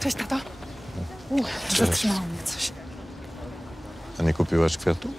Cześć, tato. Uch, zatrzymało mnie coś. A nie kupiłaś kwiatów?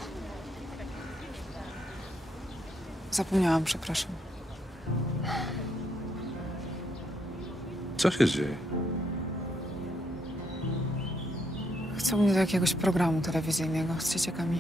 Zapomniałam, przepraszam. Co się dzieje? Chcą mnie do jakiegoś programu telewizyjnego z dzieciakami.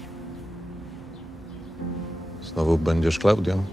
Znowu będziesz Klaudią?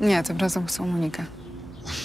Nie, tym razem chcą Monikę.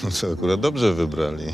No co, akurat dobrze wybrali.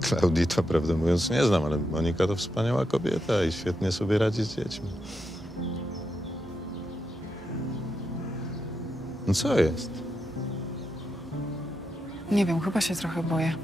Klaudii to prawdę mówiąc nie znam, ale Monika to wspaniała kobieta i świetnie sobie radzi z dziećmi. No co jest? Nie wiem, chyba się trochę boję.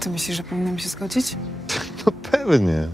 Ty myślisz, że powinnam się zgodzić? No pewnie.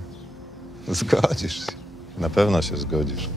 Zgodzisz się. Na pewno się zgodzisz.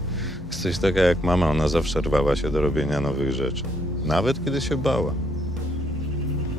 Jesteś taka jak mama, ona zawsze rwała się do robienia nowych rzeczy. Nawet kiedy się bała.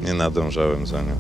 Nie nadążałem za nią.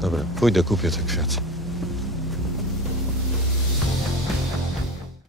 Dobra, pójdę kupię te kwiaty.